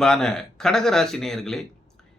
அன்பான கடகராசி நேயர்களே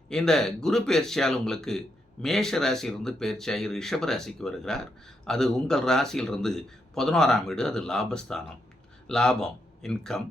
இந்த குரு பயிற்சியால் உங்களுக்கு மேஷ ராசியிலிருந்து பயிற்சியாகி ரிஷப ராசிக்கு வருகிறார். அது உங்கள் ராசியிலிருந்து பதினோராம் வீடு அது லாபஸ்தானம். லாபம் இன்கம்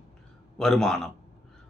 வருமானம்.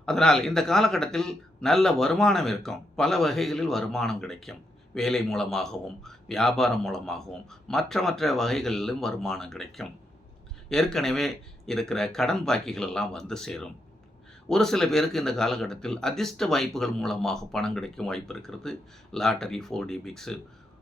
அதனால் இந்த காலகட்டத்தில் நல்ல வருமானம் இருக்கும். பல வகைகளில் வருமானம் கிடைக்கும். வேலை மூலமாகவும் வியாபாரம் மூலமாகவும் மற்ற மற்ற வகைகளிலும் வருமானம் கிடைக்கும். ஏற்கனவே இருக்கிற கடன் பாக்கிகள் எல்லாம் வந்து சேரும். ஒரு சில பேருக்கு இந்த காலகட்டத்தில் அதிர்ஷ்ட வாய்ப்புகள் மூலமாக பணம் கிடைக்கும் வாய்ப்பு இருக்கிறது. லாட்டரி ஃபோர் டி பிக்ஸு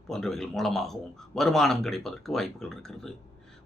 போன்றவைகள் மூலமாகவும் வருமானம் கிடைப்பதற்கு வாய்ப்புகள் இருக்கிறது.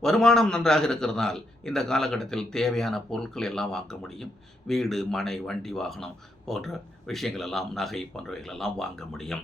வருமானம் நன்றாக இருக்கிறதால் இந்த காலகட்டத்தில் தேவையான பொருட்கள் எல்லாம் வாங்க முடியும். வீடு மனை வண்டி வாகனம் போன்ற விஷயங்கள் எல்லாம் நகை போன்றவைகள் எல்லாம் வாங்க முடியும்.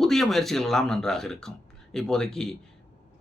புதிய முயற்சிகள் எல்லாம் நன்றாக இருக்கும். இப்போதைக்கு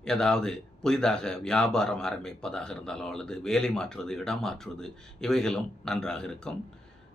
ஏதாவது புதிதாக வியாபாரம் ஆரம்பிப்பதாக இருந்தாலோ அல்லது வேலை மாற்றுவது இடம் மாற்றுவது இவைகளும் நன்றாக இருக்கும்.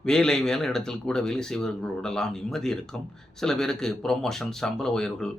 வேலை வேலை இடத்தில் கூட வேலை செய்வர்களோடலாம் நிம்மதி இருக்கும். சில பேருக்கு ப்ரொமோஷன் சம்பள உயர்வுகள்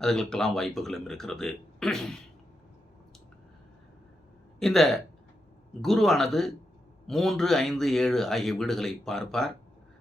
அதுகளுக்கெல்லாம் வாய்ப்புகளும் இருக்கிறது. இந்த குருவானது மூன்று ஐந்து ஏழு ஆகிய வீடுகளை பார்ப்பார்.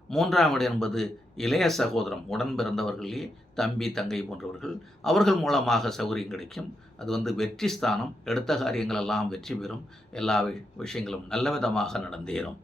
மூன்றாம் வீடு என்பது இளைய சகோதரம் உடன் பிறந்தவர்களே தம்பி தங்கை போன்றவர்கள். அவர்கள் மூலமாக சௌகரியம் கிடைக்கும். அது வந்து வெற்றி ஸ்தானம். எடுத்த காரியங்கள் எல்லாம் வெற்றி பெறும். எல்லா விஷயங்களும் நல்ல விதமாக நடந்தேறும்.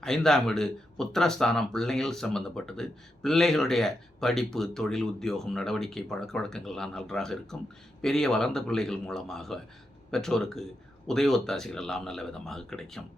ஐந்தாம் வீடு புத்திரஸ்தானம் பிள்ளைகள் சம்பந்தப்பட்டது. பிள்ளைகளுடைய படிப்பு தொழில் உத்தியோகம் நடவடிக்கை பழக்க வழக்கங்கள்லாம் நன்றாக இருக்கும். பெரிய வளர்ந்த பிள்ளைகள் மூலமாக பெற்றோருக்கு உதவி ஒத்தாசைகள் எல்லாம் நல்ல விதமாக கிடைக்கும்.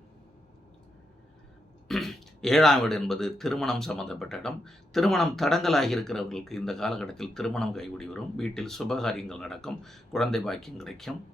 ஏழாம் வீடு என்பது திருமணம் சம்பந்தப்பட்ட இடம். திருமணம் தடங்கலாகி இருக்கிறவர்களுக்கு இந்த காலகட்டத்தில் திருமணம் கைகூடி வரும். வீட்டில் சுபகாரியங்கள் நடக்கும். குழந்தை பாக்கியம் கிடைக்கும்.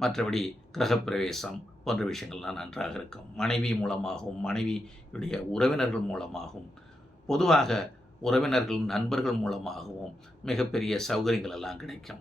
மற்றபடி கிரகப்பிரவேசம் போன்ற விஷயங்கள்லாம் நன்றாக இருக்கும். மனைவி மூலமாகவும் மனைவியுடைய உறவினர்கள் மூலமாகவும் பொதுவாக உறவினர்கள் நண்பர்கள் மூலமாகவும் மிகப்பெரிய சௌகரியங்கள் எல்லாம் கிடைக்கும்.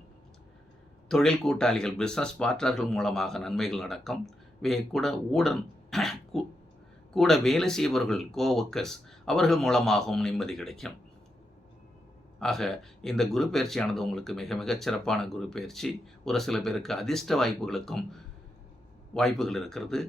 தொழில் கூட்டாளிகள் பிஸ்னஸ் பார்ட்னர்கள் மூலமாக நன்மைகள் நடக்கும். வே கூட ஊடன் கூட வேலை செய்பவர்கள் கோவக்கர்ஸ் அவர்கள் மூலமாகவும் நிம்மதி கிடைக்கும். ஆக இந்த குரு பயிற்சியானது உங்களுக்கு மிக மிகச் சிறப்பான குரு பயிற்சி. ஒரு சில பேருக்கு அதிர்ஷ்ட வாய்ப்புகளுக்கும் வாய்ப்புகள் இருக்கிறது.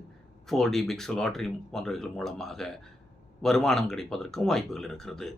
ஃபோர் டி பிக்ஸ் லாட்ரி போன்றவைகள் மூலமாக வருமானம் கிடைப்பதற்கும் வாய்ப்புகள் இருக்கிறது.